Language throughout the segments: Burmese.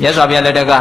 မြတ်စွာဘုရားလက်ထက်က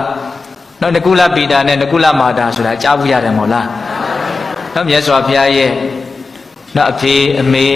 နော်နကုလပိတာနဲ့နကုလမာတာဆိုတာကြားဘူးရတယ်မဟုတ်လားနော်မြတ်စွာဘုရားရဲ့နော်အဖေအမေ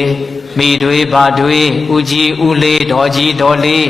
မိတွေဘာတွေဦးကြီးဦးလေးဒေါ်ကြီးဒေါ်လေး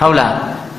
ဟုတ်လား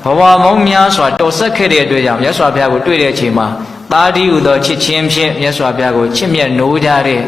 ဘဝမောင်းများစွာတော်ဆက်ခဲ့တဲ့အတွက်ကြောင့်မြတ်စွာဘုရားကိုတွေ့တဲ့အချိန်မှာတာဒီဟူသောချစ်ချင်းဖြင့်မြတ်စွာဘုရားကိုချစ်မြတ်နိုးကြတဲ့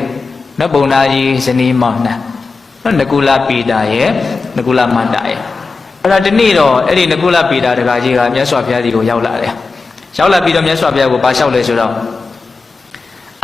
နော်ပုံနာကြီးဇနီးမောင်နှံနော်နကုလပိတာရဲ့နကုလမာတာရဲ့ အဲ့ဒါဒီနေ့တော့အဲ့ဒီနကုလပိတာတကာကြီးကမြတ်စွာဘုရားဒီကိုရောက်လာတယ်ရောက်လာပြီးတော့မြတ်စွာဘုရားကိုပါလျှောက်လဲဆိုတော့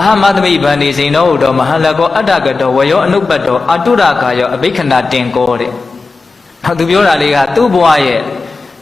အာမသမိဗန္ဒီစိန်တော်ဟူသောမဟာလကောအတ္တကတောဝယောအနုပ္ပတ္တောအတုရကာယောအဘိက္ခဏတင်ကောတဲ့။ဟောသူပြောတာလေးကသူ့ဘဝရဲ့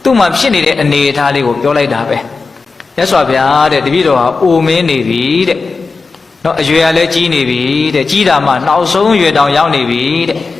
သူ့မှာဖြစ်နေတဲ့အနေအထားလေးကိုပြောလိုက်တာပဲ။မြတ်စွာဘုရားတဲ့တပည့်တော်ဟာအိုမင်းနေပြီတဲ့။နော်အရွယ်ကလည်းကြီးနေပြီတဲ့။ကြီးတာမှနောက်ဆုံးအရွယ်တောင်ရောက်နေပြီတဲ့။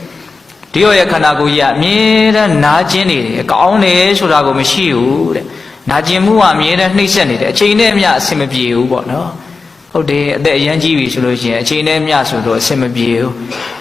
ဒီရောရဲ့ခန္ဓာကိုယ်ကြီးကအမြဲတမ်းနာကျင်နေတယ်။ကောင်းတယ်ဆိုတာကိုမရှိဘူးတဲ့။နာကျင်မှုကအမြဲတမ်းနှိမ့်ဆက်နေတယ်။အချိန်နဲ့အမျှအဆင်မပြေဘူးပေါ့နော်။ဟုတ်တယ်အသက်အရန်ကြီးပြီဆိုလို့ရှိရင်အချိန်နဲ့မျှဆိုတော့အဆင်မပြေဘူး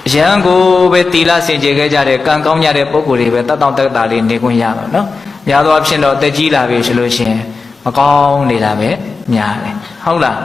အရန်ကိုပဲတီလာစင်ကြယ်ခဲ့ကြတဲ့ကံကောင်းကြတဲ့ပုံကိုယ်တွေပဲတတ်တောင့်တက်တာလေးနေခွင့်ရမှာနော်များသောအားဖြင့်တော့အသက်ကြီးလာပြီဆိုလို့ရှိရင်မကောင်းနေတာပဲများတယ်ဟုတ်လား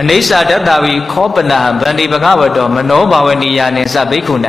အနေစာတတ္တဝီခောပနာဗန္ဒီဘဂဝတောမနောဘာဝနိယာနိသဗိက္ခုဏ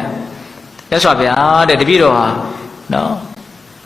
မြတ်စွာဘုရားတဲ့တပည့်တော်ဟာနော်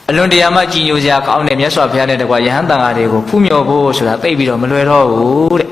အလွန်တရာမှကြည်ညိုစရာကောင်းတဲ့မြတ်စွာဘုရားနဲ့တကွာယဟန်တန်ဃာတွေကိုဖူးမြော်ဖို့ဆိုတာသိပြီးတော့မလွယ်တော့ဘူးတဲ့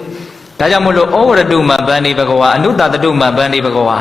ဒါကြောင့်မို့လို့ဩဝရတုမဗန္ဒီဘဂဝါအနုတတတုမဗန္ဒီဘဂဝါ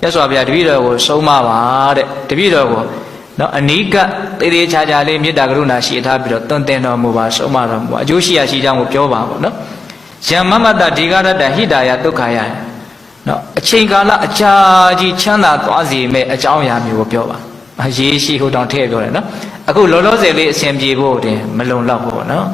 မြတ်စွာဘုရားတပည့်တော်ကိုဆုံးမပါတဲ့တပည့်တော်ကိုနော်အနိကသေသေးချာချာလေးမေတ္တာကရုဏာရှိထားပြီးတော့တွင်တင်တော်မူပါဆုံးမတော်မူပါအကျိုးရှိရရှိကြောင်းကိုပြောပါပေါ့နော်ယမမတ္တဒီဃရတ္တဟိတာယဒုက္ခယ နော်အချိန်ကာလအကြာကြီးချမ်းသာသွားစေမဲ့အကြောင်းအရာမျိုးကိုပြောပါအရေးရှိဟိုတောင်ထည့်ပြောတယ်နော်အခုလောလောဆယ်လေးအစဉ်ပြေဖို့တင်မလုံလောက်ဘူးပေါ့နော်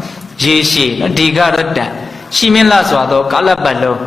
ရေးရှိနော်ဒီဃရတ္တရှိမင်းလာစွာသောကာလပတ်လုံး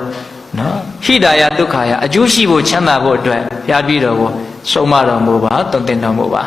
နော်ဟိတာယဒုက္ခယအကျိုးရှိဖို့ချမ်းသာဖို့အတွက်ဘုရားပြီးတော်ကိုဆုံးမတော်မူပါတုံတင်တော်မူပါ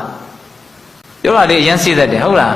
ပြောတာလေးအရင်စိသက်တယ်ဟုတ်လား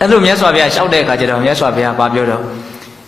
အဲ့လိုမြတ်စွာဘုရားရှောက်တဲ့အခါကျတော့မြတ်စွာဘုရားဗာပြောတော့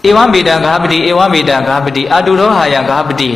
ဧဝံမေတံဂါပတိဧဝံမေတံဂါပတိအာတုရောဟာယံဂါပတိ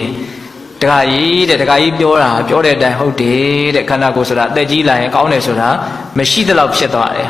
တခါကြီးတဲ့တခါကြီးပြောတာပြောတဲ့အတိုင်းဟုတ်တယ်တဲ့ခန္ဓာကိုယ်ဆိုတာအသက်ကြီးလာရင်ကောင်းတယ်ဆိုတာမရှိသလောက်ဖြစ်သွားတယ်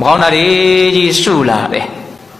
မကောင်းတာတွေကြီးစုလာတယ်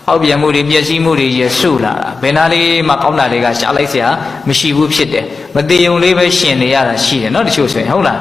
ဟောက်ပြန်မှုတွေပျက်စီးမှုတွေရဆုလာတာဘယ်နာလေးမှကောင်းတာတွေကရှားလိုက်เสียမရှိဘူးဖြစ်တယ်မသေးုံလေးပဲရှင်နေရတာရှိတယ်เนาะတချို့ဆိုရင်ဟုတ်လား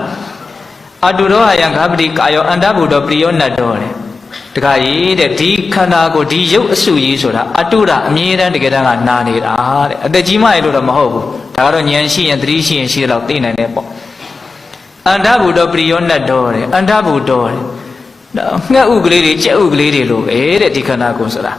အတုရောဟာယံဃာပတိကာယောအန္တဘုဒ္ဓပရိယောနတ်တော်တဲ့ တခါကြီးတဲ့ဒီခန္ဓာကိုဒီရုပ်အစုကြီးဆိုတာအတုရအမြဲတမ်းတကယ်တမ်းကနာနေတာတဲ့အသက်ကြီးမှရလို့တော့မဟုတ်ဘူးဒါကတော့ဉာဏ်ရှိရင်သတိရှိရင်ရှိတယ်လို့သိနိုင်တယ်ပေါ့အန္တဘုဒ္ဓပရိယောနတ်တော်တဲ့အန္တဘုဒ္ဓတဲ့ငှက်ဥကလေးတွေကြက်ဥကလေးတွေလို့ပဲတဲ့ဒီခန္ဓာကိုဆိုတာ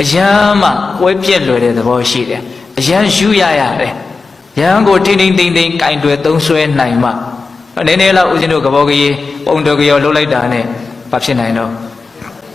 အယမ်းမှကွဲပြက်လွယ်တဲ့သဘောရှိတယ်အယမ်းယူရရတယ်ယမ်းကိုထိမ့်ထိမ့်သိမ့်သိမ့်ကင်တွယ်သုံးဆွဲနိုင်မှနည်းနည်းလောက်ဦးဇင်းတို့ကဘောကကြီးပုံတော်ကြောလှုပ်လိုက်တာနဲ့ဘာဖြစ်နိုင်တော့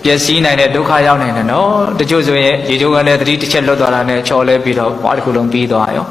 ပျက်စီးနိုင်တဲ့ဒုက္ခရောက်နိုင်တယ်နော်တချို့ဆိုရင်ရေချိုးကလည်းတတိတစ်ချက်လွတ်သွားတာနဲ့ချော်လဲပြီးတော့ဘွားတစ်ခုလုံးပြီးသွားရော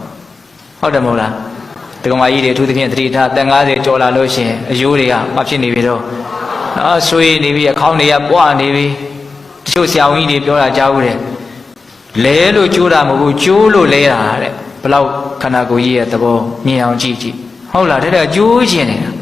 ဟုတ်တယ်မဟုတ်လားဒကမာကြီးတွေအထူးသဖြင့်တတိထားတန်90ကျော်လာလို့ရှိရင်အယိုးတွေကဘာဖြစ်နေပြီတော့နော်ဆွေးနေပြီအခေါင်းတွေကပွားနေပြီတချို့ဆရာဝန်ကြီးတွေပြောတာကြားဘူးတယ်လဲလို့ကျိုးတာမဟုတ်ဘူးကျိုးလို့လဲတာတဲ့ဘလောက်ခန္ဓာကိုယ်ကြီးရဲ့သဘောမြင်အောင်ကြည့်ကြည့်ဟုတ်လားတဲ့တဲ့ကျိုးခြင်းနေတာ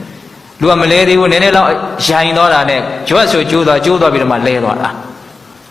လူကမလဲသေးဘူးနည်းနည်းလောက်ရိုင်သွားတာနဲ့ကျွတ်ဆိုကျိုးသွားကျိုးသွားပြီးတော့မှလဲသွားတာ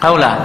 ဟုတ်လား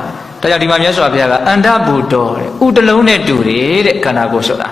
ဒါကြောင့်ဒီမှာမြတ်စွာဘုရားကအန္တဘူတော်တဲ့ဥတလုံးနဲ့တူတယ်တဲ့ခန္ဓာကိုယ်ဆိုတာ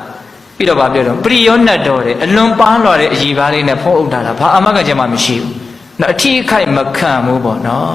ပြီးတော့ဗာပြောတော့ပရိယောနတ်တော်တဲ့အလွန်ပန်းလွာတဲ့အည်ပါးလေးနဲ့ဖုံးအုပ်ထားတာဘာအမကကျမှမရှိဘူးနော်အထီးအခိုက်မခံဘူးပေါ့နော်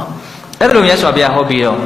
အဲ့ဒါလိုမြတ်စွာဘုရားဟောပြီးတော့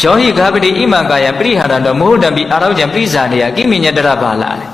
ယောဟိဂါပတိဣမံကာယပရိဟာရတောမောဒံပိအာရောကျံပရိဇာနေယကိမိညတရပါလာတယ်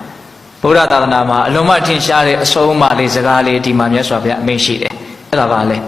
ဗုဒ္ဓသာသနာမှာအလွန်မှထင်ရှားတဲ့အဆုံးအမလေးစကားလေးဒီမှာမြတ်စွာဘုရားအမိန့်ရှိတယ်အဲ့ဒါပါလေ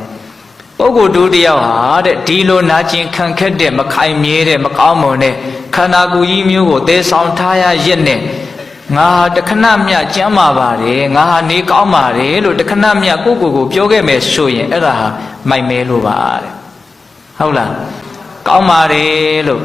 ပုဂ္ဂိုလ်တူတယောက်ဟာတဲ့ဒီလိုနာကျင်ခံခက်တဲ့မခိုင်မြဲတဲ့မကောင်းမွန်တဲ့ခန္ဓာကိုယ်ကြီးမျိုးကိုသေဆောင်ထားရရက်နဲ့ငါဟာတခဏမြကျမ်းမာပါတယ်ငါဟာနေကောင်းပါတယ်လို့တခဏမြကိုကိုကိုပြောခဲ့မယ်ဆိုရင်အဲ့ဒါဟာမိုက်မဲလို့ပါတဲ့ဟုတ်လား ကောင်းပါတယ်လို့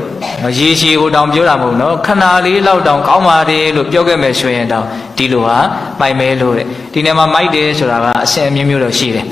ရေရှည်ကိုတောင်ပြောတာမဟုတ်နော်ခဏလေးလောက်တောင်ကောင်းပါတယ်လို့ပြောခဲ့မယ်ဆိုရင်တောင်ဒီလိုဟာမိုက်မဲလို့တဲ့ဒီနေ့မှာမိုက်တယ်ဆိုတာကအဆင်အမျိုးမျိုးတော့ရှိတယ်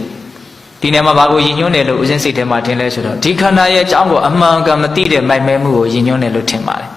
ဒီနေ့မှာဘာကိုယဉ်ညွန်းတယ်လို့ဦးဇင်းစိတ်ထဲမှာထင်လဲဆိုတော့ဒီခန္ဓာရဲ့အကြောင်းကိုအမှန်ကန်မသိတဲ့မိုက်မဲမှုကိုယဉ်ညွန်းတယ်လို့ထင်ပါတယ်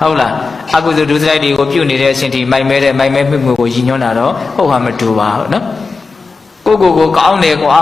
ဟုတ်လားအကုသိုလ်ဒုစရိုက်တွေကိုပြုတ်နေတဲ့အချိန်ထိမိုက်မဲတဲ့မိုက်မဲမှုကိုယဉ်ညွန်းတာတော့ဟုတ်ဟာမတူပါဘူးနော် ကိုကိုကိုကောင်းတယ်ကွာ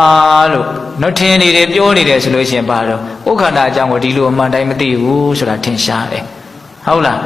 လို့နော်ထင်နေတယ်ပြောနေတယ်ဆိုလို့ရှိရင်ပါတော့ကိုယ်ခန္ဓာအကြောင်းကိုဒီလိုအမှန်တိုင်းမသိဘူးဆိုတာထင်ရှားတယ်ဟုတ်လား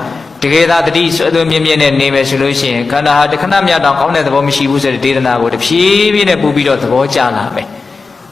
တကယ်သာတတိဆွဲသွင်းမြင့်မြင့်နဲ့နေမယ်ဆိုလို့ရှိရင်ခန္ဓာဟာတခဏမြတ်တောင်ကောင်းတဲ့သဘောမရှိဘူးဆိုတဲ့ဒေသနာကိုတဖြည်းဖြည်းနဲ့ပူပြီးတော့သဘောကျလာမယ်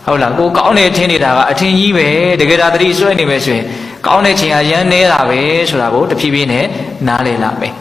ဟုတ်လားကိုကောင်းတယ်ထင်နေတာကအထင်ကြီးပဲတကယ်သာတတိဆွဲနေမယ်ဆိုရင်ကောင်းတဲ့ချိန်ကရမ်းနေတာပဲဆိုတာကိုတဖြည်းဖြည်းနဲ့နားလည်လာမယ်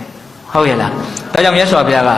ဟုတ်ရဲ့လားဒါကြောင့်မြတ်စွာဘုရားက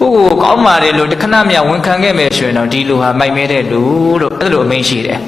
ကိုကိုကောင်းပါတယ်လို့တခဏမြတ်ဝန်ခံခဲ့မယ်ဆိုရင်တော့ဒီလူဟာမိုက်မဲတဲ့လူလို့အဲ့လိုအမိန့်ရှိတယ်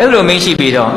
အဲ့လိုအမိန့်ရှိပြီးတော့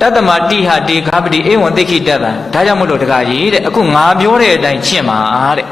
တတ္တမတိဟတေခါပတိအေဝံသိခိတတ္တဒါကြောင့်မို့လို့တခါကြီးတဲ့အခုငါပြောတဲ့အတိုင်းရှင်းပါတဲ့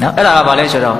နော်အဲ့ဒါကဘာလဲဆိုတော့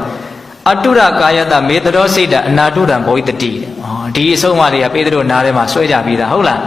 အတုရကာယတမေတ္တောစိတ်တအနာတုရံဘောဟိတတိတဲ့ဩဒီအဆုံးအမလေးကပေတရုနားထဲမှာဆွဲကြပြီးသားဟုတ်လား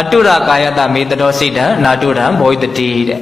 အတုရကာယတမေတ္တောစိတ်တအနာတုရံဘောဟိတတိတဲ့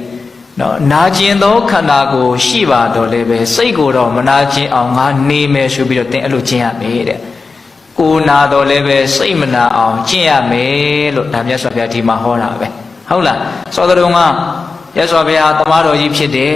နော်နာကျင်သောခန္ဓာကိုယ်ရှိပါတော့လည်းပဲစိတ်ကိုတော့မနာကျင်အောင်ငါနေမယ်ဆိုပြီးတော့သင်အဲ့လိုကျင့်ရမယ်တဲ့ကိုနာတော့လည်းပဲစိတ်မနာအောင်ကျင့်ရမယ်လို့ဒါမြတ်စွာဘုရားဒီမှာဟောတာပဲဟုတ်လားသောတော်ကမြတ်စွာဘုရားတမတော်ကြီးဖြစ်တယ်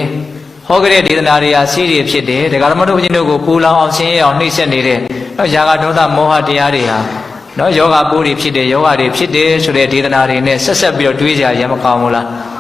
ဟောကြတဲ့ဒေသနာတွေဟာစီးတွေဖြစ်တယ်ဒကာဓမ္မတို့ဘုရားတို့ကိုပူလောင်အောင်ဆင်းရဲအောင်နှိမ့်ဆက်နေတဲ့နော်ယာဂဒေါသမောဟတရားတွေဟာနော်ယောဂပိုးတွေဖြစ်တယ်ယောဂတွေဖြစ်တယ်ဆိုတဲ့ဒေသနာတွေနဲ့ဆက်ဆက်ပြီးတော့တွေးကြရမကောင်းဘူးလားနော်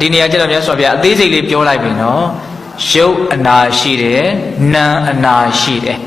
ဒီနေရာကျတော့မြတ်စွာဘုရားအသေးစိတ်လေးပြောလိုက်ပြီနော်ရုပ်အနာရှိတယ်နာမ်အနာရှိတယ်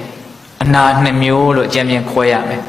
အနာနှစ်မျိုးလို့အကြံဉာဏ်ခွဲရမယ်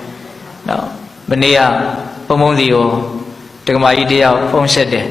နော်မနေ့ကဘုံဘုံစီကိုတက္ကမကြီးတယောက်ဖုံးဆက်တယ်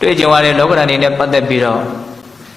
တွေ့ကြုံရတဲ့လောကဓာတ်တွေနဲ့ပတ်သက်ပြီးတော့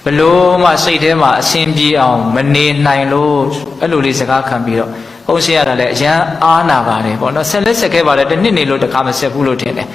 ဘလို့မှစိတ်ထဲမှာအစဉ်ပြေအောင်မနေနိုင်လို့အဲ့လိုလေးစကားခံပြီးတော့ဖုံးဆက်ရတာလည်းအရန်အားနာပါတယ်ပေါ့နော်ဆက်လက်ဆက်ခဲ့ပါတယ်တစ်နှစ်နေလို့တခါမဆက်ဘူးလို့ထင်တယ်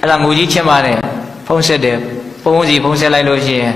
အဲ့ဒါငူကြီးချင်းပါတယ် ဖုံးဆက်တယ်ဖုံးစီဖုံးဆက်လိုက်လို့ရှိရင်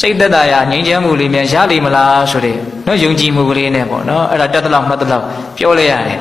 စိတ်သက်သာရာငြိမ်းချမ်းမှုလေးများရလိမ့်မလားဆိုတဲ့နော်ယုံကြည်မှုကလေးနဲ့ပေါ့နော်အဲ့ဒါတက်တလောက်မှတ်တလောက်ပြောလိုက်ရတယ်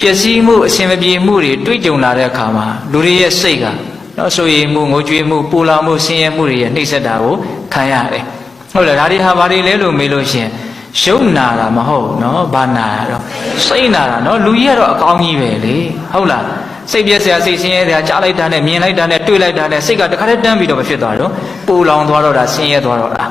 ပျက်စီးမှုအစဉ်မပြေမှုတွေတွေ့ကြုံလာတဲ့အခါမှာလူတွေရဲ့စိတ်ကနော်ဆိုရင်မှုငိုကြွေးမှုပူလောင်မှုဆင်းရဲမှုတွေရဲ့နှိမ့်ဆက်တာကိုခံရတယ်ဟုတ်လားဒါတွေဟာဘာတွေလဲလို့မေးလို့ရှိရင်ရှုံနာတာမဟုတ်နော်ဘာနာတာတော့စိတ်နာတာနော်လူကြီးကတော့အကောင်းကြီးပဲလေဟုတ်လား စိတ်ပြည့်စရာစိတ်ဆင်းရဲစရာကြားလိုက်တာနဲ့မြင်လိုက်တာနဲ့တွေ့လိုက်တာနဲ့စိတ်ကတခါတည်းတန်းပြီးတော့မဖြစ်သွားတော့ပူလောင်သွားတော့တာဆင်းရဲသွားတော့တာ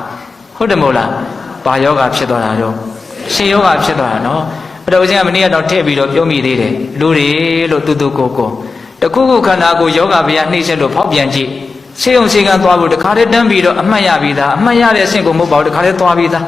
ဟုတ်တယ်မို့လားဘာယောဂဖြစ်သွားတာတော့ရှင်ယောဂဖြစ်သွားတာနော်အဲ့တော့ဦးဇင်းကမနေ့ကတော့ထည့်ပြီးတော့ပြောမိသေးတယ်လူတွေလို့တူတူကိုကိုတခုခုခန္ဓာကိုယောဂဗျာနှိမ့်ဆက်လို့ဖောက်ပြန်ကြည့်စေုံစေကံသွားဖို့တခါတည်းတန်းပြီးတော့အမှတ်ရပြီးသားအမှတ်ရတဲ့အဆင့်ကိုမဟုတ်ပါဘူးတခါတည်းသွားပြီးသား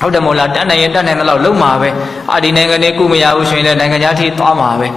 ဟုတ်တယ်မို့လားတန်းနိုင်ရင်တန်းနိုင်တဲ့လောက်လုံးမှာပဲအာဒီနိုင်ငံနဲ့ကုမရဘူးဆိုရင်လည်းနိုင်ငံခြားထိသွားမှာပဲ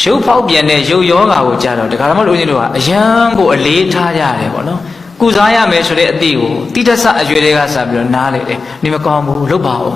ရုပ်ဖောက်ပြန်တဲ့ရုပ်ယောဂါကိုကြာတော့ဒကာရမလို့ဦးဇင်းတို့ကအယံကိုအလေးထားကြရတယ်ပေါ့နော်ကုစားရမယ်ဆိုတဲ့အသည့်ကိုတိတ္တဆအရွယ်တွေကစပြီးတော့နားလေတယ်နေမကောင်းဘူးလုတ်ပါဦး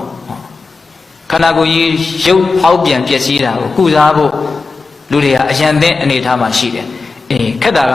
ခန္ဓာကိုယ်ကြီးရုပ်ဖောက်ပြန်ပျက်စီးတာကိုကုစားဖို့လူတွေကအယံတဲ့အနေထားမှာရှိတယ်အေးခက်တာက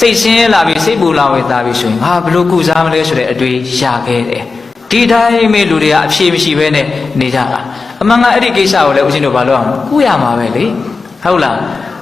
စိတ်ရှင်းလာပြီစိတ်ပူလာဝေသားပြီဆိုရင်ငါဘလို့ကုစားမလဲဆိုတဲ့အတွေ့ရခဲ့တယ်ဒီတိုင်းပဲလူတွေကအဖြေမရှိဘဲနဲ့နေကြတာအမှန်ကအဲ့ဒီကိစ္စကိုလည်းဦးဇင်းတို့ဘာလို့အောင်ကုရမှာပဲလေ ဟုတ်လား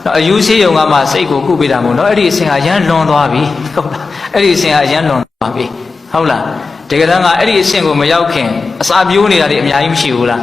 တော့အယူဆေးယုံကမှစိတ်ကိုကုပေးတာမို့နော်အဲ့ဒီအစဉ်ကရမ်းလွန်သွားပြီဟုတ်လားအဲ့ဒီအစဉ်ကရမ်းလွန်သွားပြီဟုတ်လားတကယ်တမ်းကအဲ့ဒီအစဉ်ကိုမရောက်ခင်အစာပြိုးနေတာတွေအများကြီးမရှိဘူးလား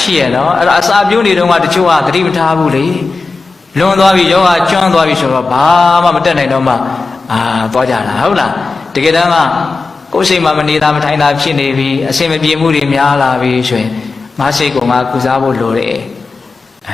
ရှိရနော်အဲ့တော့အစာပြိုးနေတော့ကတချို့ကသတိမထားဘူးလေလွန်သွားပြီယောဂကျွမ်းသွားပြီဆိုတော့ဘာမှမတက်နိုင်တော့မှအာသွားကြတာဟုတ်လားတကယ်တမ်းကကိုယ်စိတ်မှမနေတာမထိုင်တာဖြစ်နေပြီအစင်မပြေမှုတွေများလာပြီဆိုရင်ငါစိတ်ကငါကုစားဖို့လိုတယ်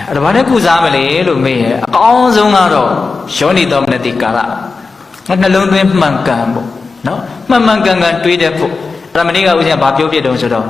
အဲ့ဒါဘာနဲ့ကုစားမလဲလို့မေးရအကောင်းဆုံးကတော့ယောနိတော်မနတိကာရနှလုံးသွင်းမှန်ကန်ဖို့နော်မှန်မှန်ကန်ကန်တွေးတတ်ဖို့အဲ့ဒါမနေ့ကဦးဇင်းကဘာပြောပြတုံးဆိုတော့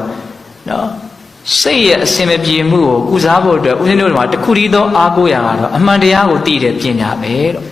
နော်စိတ်ရဲ့အစင်မပြေမှုကိုကုစားဖို့အတွက်ဦးဇင်းတို့ကတခုတည်းသောအားကိုးရာကတော့အမှန်တရားကိုသိတဲ့ပညာပဲလို့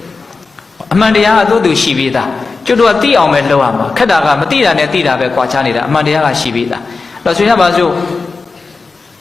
အမှန်တရားအတူတူရှိပြီးသားကျွတ်တော့သိအောင်ပဲလုပ်ရမှာခက်တာကမသိတာနဲ့သိတာပဲကွာခြားနေတာအမှန်တရားကရှိပြီးသားတော့ဆိုရပါစို့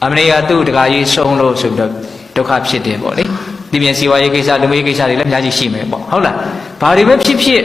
အမရိကသူ့တကာကြီးဆုံးလို့ဆိုပြီးတော့ ဒုက္ခဖြစ်တယ်ပေါ့လေဒီပြင်စီဝါရေးကိစ္စလူမျိုးရေးကိစ္စတွေလည်းအများကြီးရှိမယ်ပေါ့ဟုတ်လားဘာတွေပဲဖြစ်ဖြစ်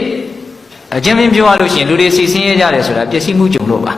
အကျဉ်းချင်းပြောရလို့ရှိရင်လူတွေစီစင်းရကြတယ်ဆိုတာပျက်စီးမှုကြုံလို့ပါ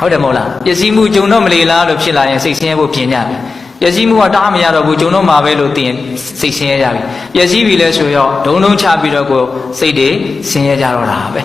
ဟုတ်တယ်မဟုတ်လားပျက်စီးမှုကြုံတော့မလေလားလို့ဖြစ်လာရင်စိတ်ဆင်းရဲဖို့ပြင်ကြတယ်ပျက်စီးမှုကတားမရတော့ဘူးကြုံတော့မှာပဲလို့သိရင်စိတ်ဆင်းရဲကြပြီပျက်စီးပြီလဲဆိုရောဒုံဒုံချပြီးတော့ကိုစိတ်တွေဆင်းရဲကြတော့တာပဲ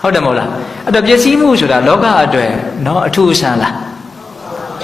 ဟုတ်တယ်မဟုတ်လားအဲ့တော့ပျက်စီးမှုဆိုတာလောကအတွက်နော်အထူးအဆန်းလား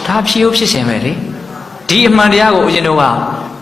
ဒါဖြစ်ရုပ်ဖြစ်ရှင်ပဲလေ ဒီအမှန်တရားကိုဦးဇင်းတို့က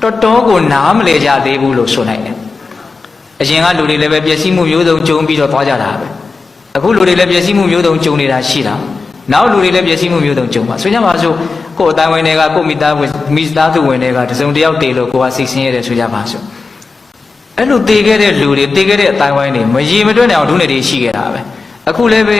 တော်တော်ကိုနားမလဲကြသေးဘူးလို့ဆိုနိုင်တယ်အရင်ကလူတွေလည်းပဲပျက်စီးမှုမျိုးစုံကြုံပြီးတော့သွားကြတာပဲအခုလူတွေလည်းပျက်စီးမှုမျိုးစုံကြုံနေတာရှိတာနောက်လူတွေလည်းပျက်စီးမှုမျိုးတုံကြုံပါဆိုကြပါစို့ကိုယ်အတိုင်းဝိုင်းတွေကကိုယ်မိသားဝင်မိသားစုဝင်တွေကတစုံတစ်ယောက်တည်လို့ကိုယ်ကစိတ်ဆင်းရဲတယ်ဆိုကြပါစို့အဲ့လိုတည်ခဲ့တဲ့လူတွေတည်ခဲ့တဲ့အတိုင်းဝိုင်းတွေမရေမတွက်နိုင်အောင်ဒုနေတွေရှိခဲ့တာပဲအခုလည်းပဲ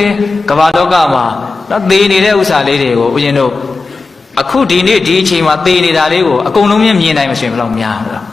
ကမ္ဘာလောကမှာတော့တည်နေတဲ့ဥစ္စာလေးတွေကိုဦးဇင်းတို့ အခုဒီနေ့ဒီအချိန်မှာတည်နေတာလေးကိုအကုန်လုံးမြင်နိုင်မှဆိုရင်ဘယ်လောက်များမလား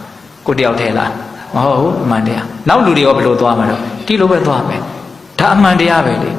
ကိုတယောက်ထဲလားမဟုတ်ဘူးအမှန်တရားနောက်လူတွေရောဘယ်လိုသွားမှာတော့ဒီလိုပဲသွားမယ်ဒါအမှန်တရားပဲလေ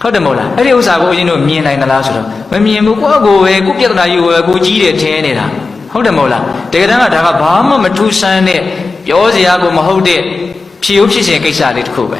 ဟုတ်တယ်မဟုတ်လားအဲ့ဒီဥစ္စာကိုဦးဇင်းတို့မြင်နိုင်သလားဆိုတော့မမြင်ဘူးကိုယ့်ကိုယ်ပဲကိုယ့်ပြဿနာယူပဲကိုကြီးတယ်ထင်းနေတာဟုတ်တယ်မဟုတ်လားတကယ်တမ်းကဒါကဘာမှမထူးဆန်းတဲ့ပြောစရာကိုမဟုတ်တဲ့ဖြေဥဖြစ်စဉ်ကိစ္စလေးတစ်ခုပဲ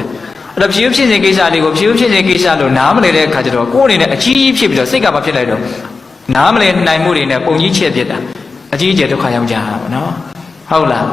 အဲ့တော့ဖြေဥဖြစ်စဉ်ကိစ္စလေးကိုဖြေဥဖြစ်စဉ်ကိစ္စလို့နားမလည်တဲ့အခါကျတော့ကိုယ်အနေနဲ့အကြီးကြီးဖြစ်ပြီးတော့စိတ်ကမဖြစ်လိုက်တော့ နားမလည်နိုင်မှုတွေနဲ့ပုံကြီးချက်ဖြစ်တာအကြီးအကျယ်ဒုက္ခရောက်ကြတာပေါ့နော်ဟုတ်လား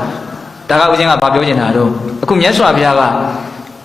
ဒါကဦးဇင်းကဘာပြောချင်တာတော့အခုမြတ်စွာဘုရားက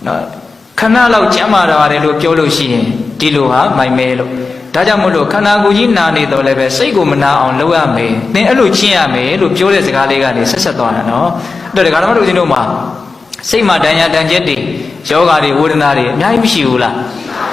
နော်ခဏလောက်ကျမ်းမာတယ်လို့ပြောလို့ရှိရင်ဒီလိုဟာမိုင်မဲလို့ဒါကြောင့်မို့လို့ခန္ဓာကိုယ်ကြီးနာနေတော့လည်းပဲစိတ်ကိုမနာအောင်လုပ်ရမယ်သင်အဲ့လိုကျင့်ရမယ်လို့ပြောတဲ့စကားလေးကနေဆက်ဆက်သွားတာနော်အဲ့တော့ဒကာဓမ္မတို့ဦးဇင်းတို့မှာစိတ်မှာတန်ရာတန်ချက်တွေယောဂါတွေဝေဒနာတွေအများကြီးမရှိဘူးလား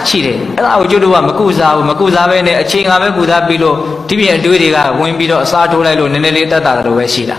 ရှိတယ်အဲ့ဒါကိုကျွတ်တို့ကမကုစားဘူးမကုစားပဲနဲ့အချိန်ကပဲကုစားပြီးလို့ဒီပြင်အတွေးတွေကဝင်ပြီးတော့အစားထိုးလိုက်လို့နည်းနည်းလေးတက်တာတော့ပဲရှိတာ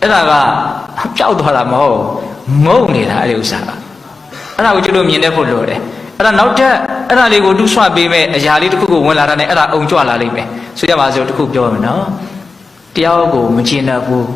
အဲ့ဒါကပျောက်သွားတာမဟုတ်ငုံနေတာအဲ့ဒီဥစ္စာကအဲ့ဒါကိုကျွတ်တို့မြင်တတ်ဖို့လိုတယ်အဲ့ဒါနောက်ထပ်အဲ့ဒါလေးကိုတူးဆွပေးမဲ့အရာလေးတစ်ခုကိုဝင်လာတာနဲ့အဲ့ဒါအုံကြွလာလိမ့်မယ်ဆိုကြပါစို့တစ်ခုပြောမယ်နော်တရားကိုမကျင်တတ်ဘူး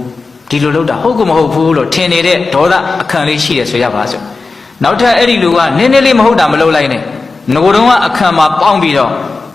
ဒီလိုလုပ်တာဟုတ်ကမဟုတ်ဘူးလို့ထင်နေတဲ့ဒေါသအခန့်လေးရှိတယ်ဆိုရပါစို့နောက်ထပ်အဲ့ဒီလူကနည်းနည်းလေးမဟုတ်တာမလုပ်လိုက်နဲ့ ငကိုယ်တုံးကအခန့်မှာပေါင်းပြီးတော့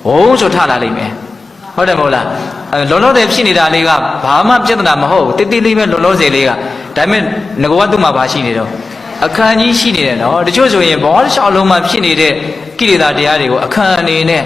ဝုန်းဆိုထလာလိမ့်မယ်ဟုတ်တယ်မဟုတ်လားအဲလောလောဆယ်ဖြစ်နေတာလေးကဘာမှပြဿနာမဟုတ်တိတိလေးပဲလောလောဆယ်လေးကဒါပေမဲ့ငကိုကသူ့မှာဘာရှိနေတော့အခန့်ကြီးရှိနေတယ်နော်တချို့ဆိုရင်ဘောလျှောက်လုံးမှာဖြစ်နေတဲ့ကိလေသာတရားတွေကိုအခန့်အနေနဲ့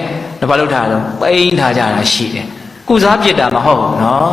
ဘာလို့ထားတော့ပိန်းထားကြတာရှိတယ်ကုစားပြစ်တာမဟုတ်ဘူးနော်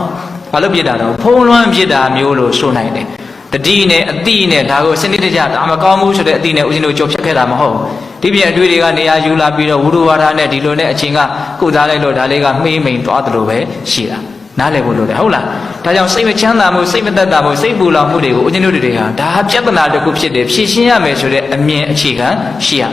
ဘာလို့ပြစ်တာတော့ဖုံးလွှမ်းပြစ်တာမျိုးလို့ဆိုနိုင်တယ် တတိနဲ့အတိနဲ့ဒါကိုစနစ်တကျဒါမကောင်းဘူးဆိုတဲ့အတိနဲ့ဦးဇင်းတို့ကြော်ဖြတ်ခဲ့တာမဟုတ်ဘူးဒီပြင်အတွေ့တွေကနေရာယူလာပြီးတော့ဝုဒ္ဓဝါဒနဲ့ဒီလိုနဲ့အချိန်ကကုစားလိုက်လို့ဒါလေးကမှေးမိန်သွားသလိုပဲရှိတာနားလည်ဖို့လိုတယ်ဟုတ်လားဒါကြောင့်စိတ်မချမ်းသာမှုစိတ်မသက်သာမှုစိတ်ပူလောင်မှုတွေကိုဦးဇင်းတို့တွေဟာဒါပြဿနာတစ်ခုဖြစ်တယ်ဖြေရှင်းရမယ်ဆိုတဲ့အမြင်အခြေခံရှိရ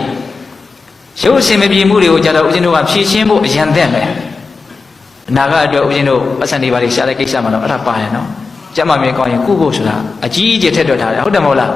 ရုပ်အစင်မပြေမှုတွေကိုကြတော့ဦးဇင်းတို့ကဖြေရှင်းဖို့အရန်တဲ့မယ်အနာဂတ်အတွက်ဦးဇင်းတို့ပတ်စံတွေပါလိရှားတဲ့ကိစ္စမှာတော့အဲ့ဒါပါရနော် ကျမ်းမာမြင်ကောင်းရင်ကုဖို့ဆိုတာအကြီးအကျယ်ထက်တွက်ထားတယ်ဟုတ်တယ်မဟုတ်လား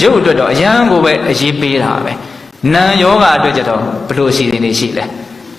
ရုပ်အတွက်တော့အရန်ကိုပဲအရေးပေးတာပဲနာမ်ယောဂအတွက်ကြတော့ဘလို့အစီအစဉ်တွေရှိလဲ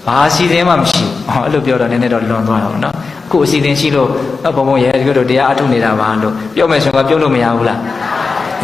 ဘာအစီအစဉ်မှမရှိဘူးဟောအဲ့လိုပြောတော့နည်းနည်းတော့လွန်သွားတာပေါ့နော်အခုအစီအစဉ်ရှိလို့ဘုံဘုံရဲဒီလိုတရားအထုတ်နေတာပါလို့ပြောမယ်ဆိုတော့ပြောလို့မရဘူးလား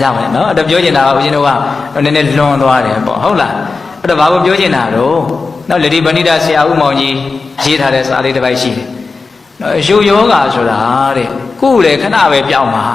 ရမယ်နော်အဲ့တော့ပြောချင်တာကဦးဇင်းတို့ကနည်းနည်းလွန်သွားတယ်ပေါ့ဟုတ်လားအဲ့တော့ဘာကိုပြောချင်တာတော့နော်လေဒီပဏိဒဆရာဦးမောင်ကြီးရေးထားတဲ့စာလေးတစ်ပိုက်ရှိတယ် နော်ရုပ်ယောဂါဆိုတာတဲ့ကုလေခဏပဲပြောင်းပါ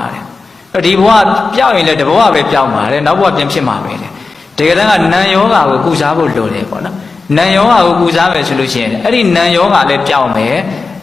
တဲ့ဒီဘဝပြောင်းရင်လည်းတဘဝပဲပြောင်းပါတဲ့နောက်ဘဝပြန်ဖြစ်မှာပဲတဲ့တကယ်တမ်းကနံယောဂါကိုကုစားဖို့လိုတယ်ပေါ့နော်နံယောဂါကိုကုစားမယ်ဆိုလို့ရှိရင်အဲ့ဒီနံယောဂါလည်းပြောင်းမယ်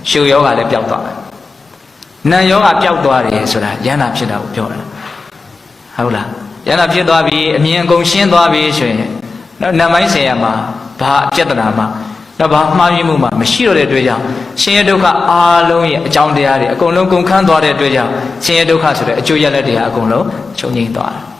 ရှုယောဂါလည်းပြောင်းသွားမယ်နံယောဂါပြောက်သွားတယ်ဆိုတာယန္တာဖြစ်တာကိုပြောတာဟုတ်လားယန္တာဖြစ်သွားပြီအမြင်အကုန်ရှင်းသွားပြီဆိုရင်နော်နံမိုင်းဆင်ရမှာဘာအပြဿနာမှ တော့ဘာမှားယွင်းမှုမှမရှိတော့တဲ့အတွက်ကြောင့်ရှင်ရဒုက္ခအားလုံးရဲ့အကြောင်းတရားတွေအကုန်လုံးကုန်ခန်းသွားတဲ့အတွက်ကြောင့်ရှင်ရဒုက္ခဆိုတဲ့အကျိုးရလဒ်တွေဟာအကုန်လုံးချုပ်ငြိမ်းသွားတယ်